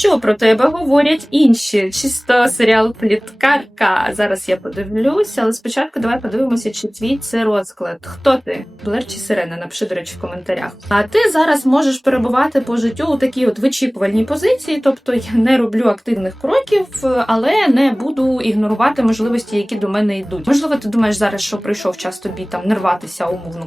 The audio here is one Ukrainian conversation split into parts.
Що про тебе говорять інші? Чисто серіал Пліткарка. Зараз я подивлюся, але спочатку давай подивимося, чи твій це розклад. Хто ти? Блер чи Сирена? Напиши, до речі, в коментарях. А ти зараз можеш перебувати по життю у такій от вичікувальній позиції, тобто я не роблю активних кроків, але не буду ігнорувати можливості, які до мене йдуть. Можливо, ти думаєш зараз, що прийшов час тобі там не рватися, умовно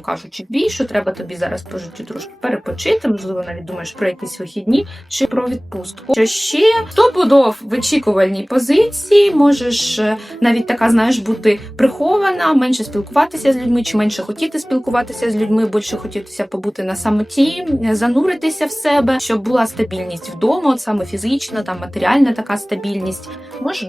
кажучи, бій, треба тобі зараз по життю трошки перепочити. Можливо, навіть думаєш про якісь вихідні чи про відпустку. Ще стопудов в вичікувальній позиції можеш е, навіть така, знаєш, бути прихована, менше спілкуватися з людьми, чи менше хотіти спілкуватися з людьми, більше хотітися побути на самоті, е, зануритися в себе, щоб була стабільність вдома, от саме фізична, там матеріальна така стабільність. Можеш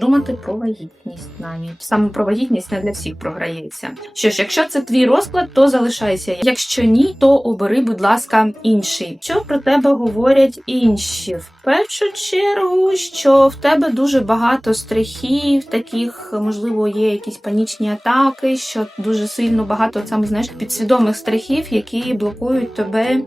думати про вагітність навіть. Саме про вагітність не для всіх програється. Що ж, якщо це твій розклад, то залишайся. Якщо ні, то обери, будь ласка, інший. Що про тебе говорять інші? В першу чергу, що в тебе дуже багато страхів, таких, можливо, є якісь панічні атаки, що дуже сильно багато от саме знаєш підсвідомих страхів, які блокують тебе,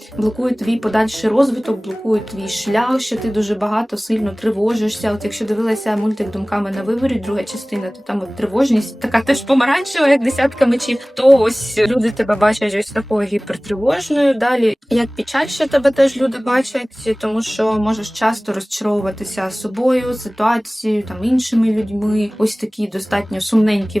блокують твій подальший розвиток, блокують твій шлях, що ти дуже багато сильно тривожишся. От якщо дивилася мультик думками на виборі, друга частина, то там от тривожність така теж помаранчева, як десятка мечів. То ось люди тебе бачать ось такою гіпертривожною. Далі як печаль, що тебе теж люди бачать, тому що можеш часто розчаровуватися собою, ситуацією, там іншими людьми. Ось такі достатньо сумненькі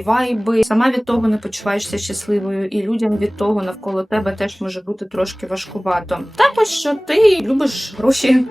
вайби. Сама від того не почуваєшся щасливою, і людям від того навколо тебе теж може бути трошки важкувато. Також що ти любиш гроші.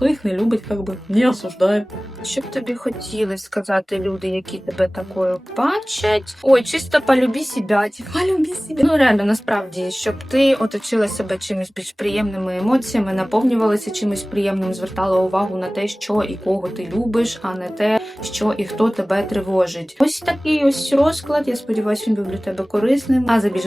Їх не любить, як би не осуждає. Що б тобі хотіли сказати люди, які тебе такою бачать? Ой, чисто полюбі себе, типа, полюбі себе. Ну реально, насправді, щоб ти оточила себе чимось більш приємними емоціями, наповнювалася чимось приємним, звертала увагу на те, що і кого ти любиш, а не те, що і хто тебе тривожить. Ось такий ось розклад. Я сподіваюся, він був для тебе корисним. А за більш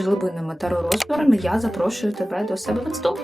глибинними таро розборами я запрошую тебе до себе в інсту.